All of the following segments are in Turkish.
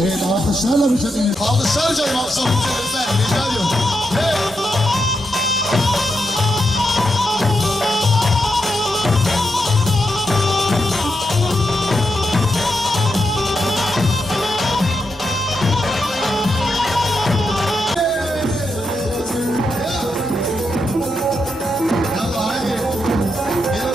Evet, alkışlarla çekiniz? Alkışlar canım, alkışlar.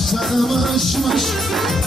Başlamışmış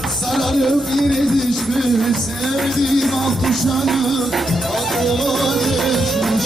Sararıp yere düşmüş Sevdiğim alt kuşanı Aklıma düşmüş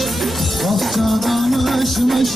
Bahçadamışmış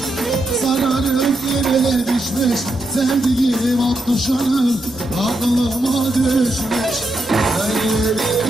Sararıp yere düşmüş Sevdiğim alt kuşanı Aklıma düşmüş. Öyle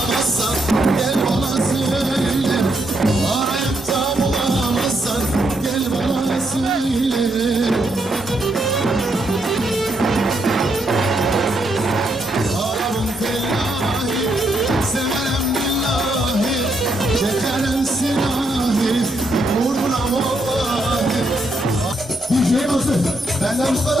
Benden sonra...